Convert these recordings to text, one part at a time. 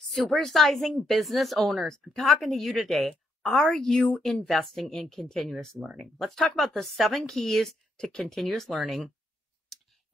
Supersizing business owners. I'm talking to you today. Are you investing in continuous learning? Let's talk about the seven keys to continuous learning.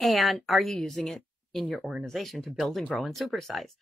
And are you using it in your organization to build and grow and supersize?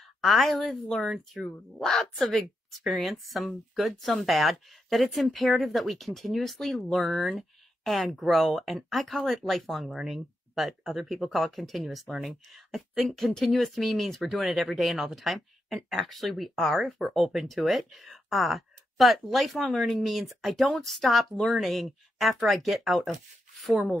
I have learned through lots of experience, some good, some bad, that it's imperative that we continuously learn and grow. And I call it lifelong learning but other people call it continuous learning. I think continuous to me means we're doing it every day and all the time. And actually, we are if we're open to it. Uh, but lifelong learning means I don't stop learning after I get out of formal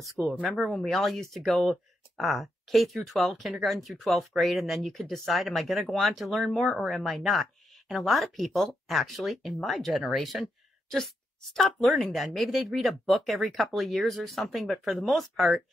school. Remember when we all used to go uh, K through 12, kindergarten through 12th grade, and then you could decide, am I going to go on to learn more or am I not? And a lot of people, actually, in my generation, just stop learning then. Maybe they'd read a book every couple of years or something, but for the most part,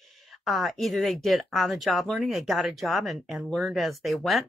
uh, either they did on the job learning, they got a job and, and learned as they went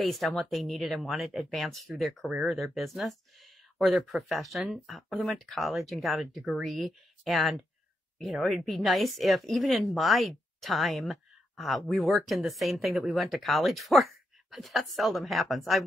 based on what they needed and wanted advance through their career or their business or their profession, uh, or they went to college and got a degree. And, you know, it'd be nice if even in my time, uh, we worked in the same thing that we went to college for, but that seldom happens. I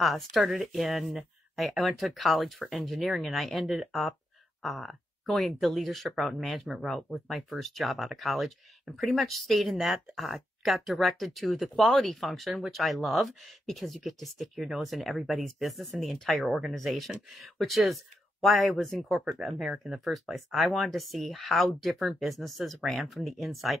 uh, started in, I, I, went to college for engineering and I ended up uh, going the leadership route and management route with my first job out of college and pretty much stayed in that uh, got directed to the quality function which i love because you get to stick your nose in everybody's business in the entire organization which is why i was in corporate america in the first place i wanted to see how different businesses ran from the inside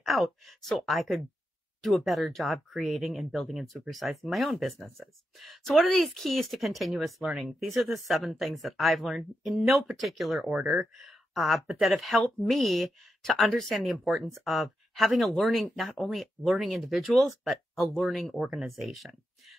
out so i could do a better job creating and building and supersizing my own businesses. So what are these keys to continuous learning? These are the seven things that I've learned in no particular order uh, but that have helped me to understand the importance of having a learning, not only learning individuals, but a learning organization.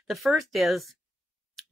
The first is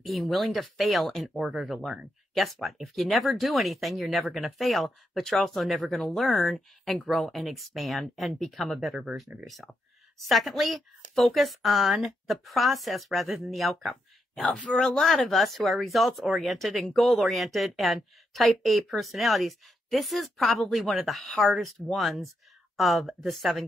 being willing to fail in order to learn. Guess what? If you never do anything, you're never going to fail, but you're also never going to learn and grow and expand and become a better version of yourself. Secondly, focus on the process rather than the outcome. Now, for a lot of us who are results oriented and goal oriented and type A personalities, this is probably one of the hardest ones of the seven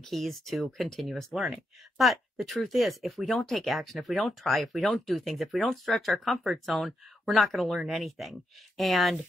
keys to continuous learning. But the truth is, if we don't take action, if we don't try, if we don't do things, if we don't stretch our comfort zone, we're not going to learn anything. And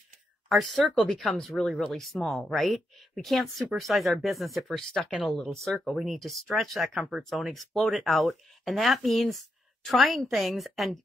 our circle becomes really, really small, right? We can't supersize our business if we're stuck in a little circle. We need to stretch that comfort zone, explode it out. And that means trying things and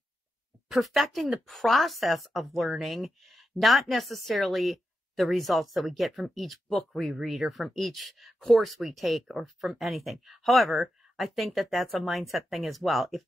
perfecting the process of learning, not necessarily the results that we get from each book we read or from each course we take or from anything. However, I think that that's a mindset thing as well. If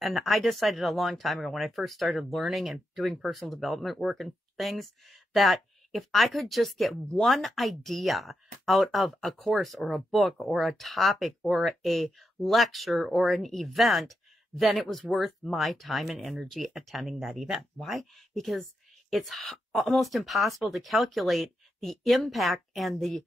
and I decided a long time ago when I first started learning and doing personal development work and things that if I could just get one idea out of a course or a book or a topic or a lecture or an event, then it was worth my time and energy attending that event. Why? Because it's almost impossible to calculate the impact and the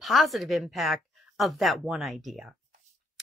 positive impact of that one idea.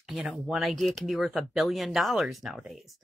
You know, one idea can be worth a billion dollars nowadays.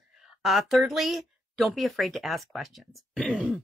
Uh, thirdly, don't be afraid to ask questions.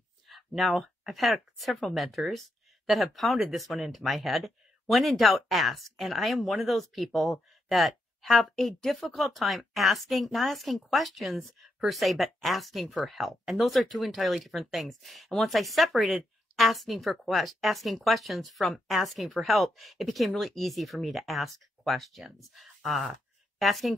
now, I've had several mentors that have pounded this one into my head. When in doubt, ask. And I am one of those people that have a difficult time asking, not asking questions per se, but asking for help. And those are two entirely different things. And once I separated asking for asking questions from asking for help, it became really easy for me to ask questions. Uh, asking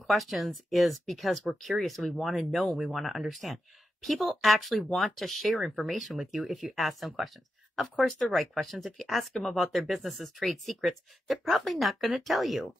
questions is because we're curious we want to know and we want to understand. People actually want to share information with you if you ask them questions. Of course, the right questions. If you ask them about their business's trade secrets, they're probably not going to tell you.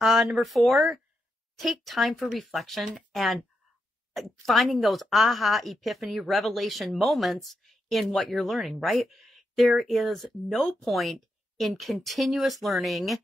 Uh, number four, take time for reflection and uh, finding those aha, epiphany, revelation moments in what you're learning, right? There is no point in continuous learning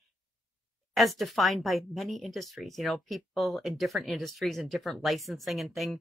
as defined by many industries. You know, people in different industries and different licensing and things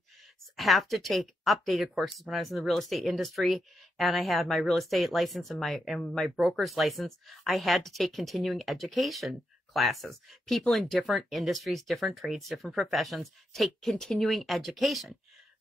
have to take updated courses. When I was in the real estate industry and I had my real estate license and my and my broker's license, I had to take continuing education classes. People in different industries, different trades, different professions take continuing education.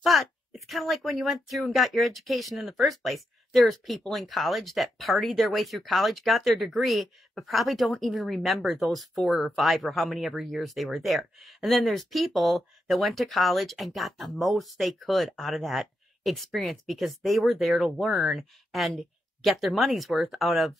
But it's kind of like when you went through and got your education in the first place. There's people in college that partied their way through college, got their degree, but probably don't even remember those four or five or how many ever years they were there. And then there's people that went to college and got the most they could out of that experience because they were there to learn and get their money's worth out of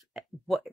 what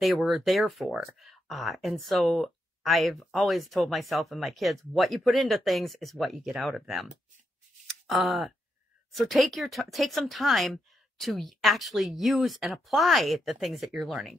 they were there for. Uh, and so I've always told myself and my kids, what you put into things is what you get out of them. Uh, so take your, take some time to actually use and apply the things that you're learning.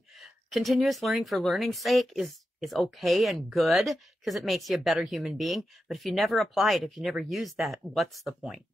Continuous learning for learning's sake is, is okay and good because it makes you a better human being. But if you never apply it, if you never use that, what's the point?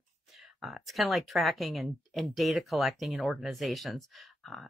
Uh, it's kind of like tracking and, and data collecting in organizations. Uh,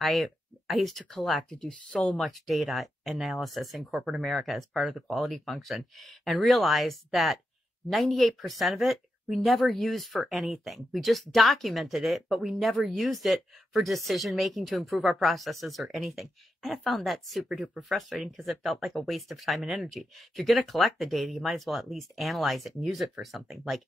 I I used to collect and do so much data analysis in corporate America as part of the quality function and realized that 98% of it we never used for anything. We just documented it, but we never used it for decision making to improve our processes or anything. And I found that super duper frustrating because it felt like a waste of time and energy. If you're going to collect the data, you might as well at least analyze it and use it for something like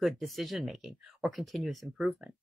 good decision making or continuous improvement.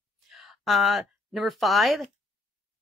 Uh, number five,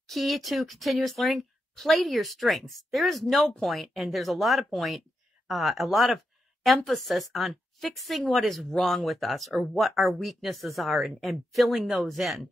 key to continuous learning, play to your strengths. There is no point, and there's a lot of point, uh, a lot of emphasis on fixing what is wrong with us or what our weaknesses are and, and filling those in.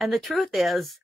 And the truth is,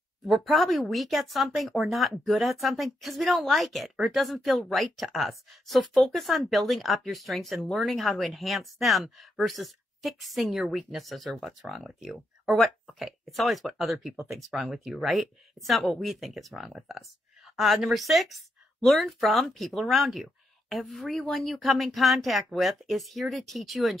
we're probably weak at something or not good at something because we don't like it or it doesn't feel right to us. So focus on building up your strengths and learning how to enhance them versus fixing your weaknesses or what's wrong with you or what. Okay. It's always what other people think's wrong with you, right? It's not what we think is wrong with us. Uh, number six, learn from people around you everyone you come in contact with is here to teach you and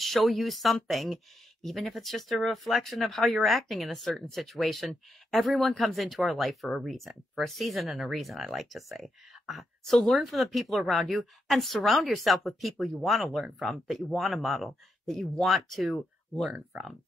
show you something, even if it's just a reflection of how you're acting in a certain situation. Everyone comes into our life for a reason, for a season and a reason, I like to say. Uh, so learn from the people around you and surround yourself with people you want to learn from, that you want to model, that you want to learn from.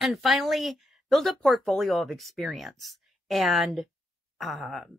And finally, build a portfolio of experience and um,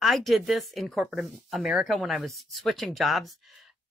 I did this in corporate America when I was switching jobs.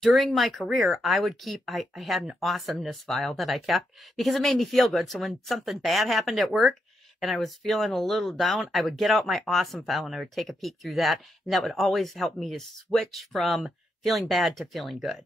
During my career, I would keep, I, I had an awesomeness file that I kept because it made me feel good. So when something bad happened at work and I was feeling a little down, I would get out my awesome file and I would take a peek through that. And that would always help me to switch from feeling bad to feeling good.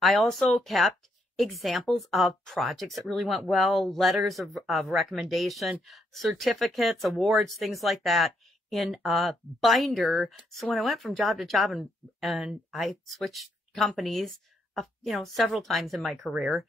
I also kept examples of projects that really went well, letters of, of recommendation, certificates, awards, things like that in a binder. So when I went from job to job and, and I switched companies, uh, you know, several times in my career,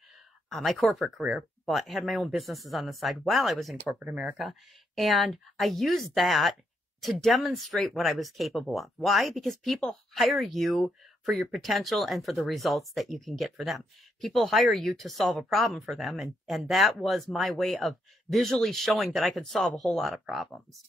uh, my corporate career, but had my own businesses on the side while I was in corporate America. And I used that to demonstrate what I was capable of. Why? Because people hire you for your potential and for the results that you can get for them. People hire you to solve a problem for them. And, and that was my way of visually showing that I could solve a whole lot of problems.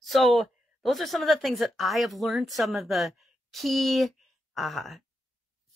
So those are some of the things that I have learned, some of the key uh,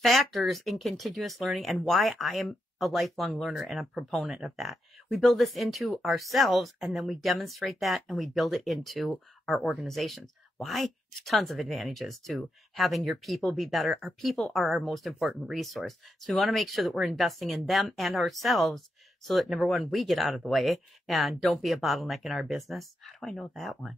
factors in continuous learning and why I am a lifelong learner and a proponent of that. We build this into ourselves and then we demonstrate that and we build it into our organizations. Why? There's tons of advantages to having your people be better. Our people are our most important resource. So we want to make sure that we're investing in them and ourselves so that number one, we get out of the way and don't be a bottleneck in our business. How do I know that one?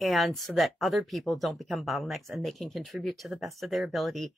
and so that other people don't become bottlenecks and they can contribute to the best of their ability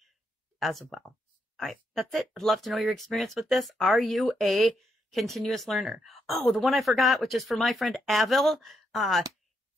as well. All right, that's it. I'd love to know your experience with this. Are you a continuous learner? Oh, the one I forgot, which is for my friend Avil. Uh,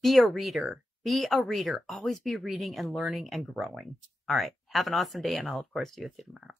be a reader. Be a reader. Always be reading and learning and growing. All right. Have an awesome day, and I'll, of course, see you tomorrow.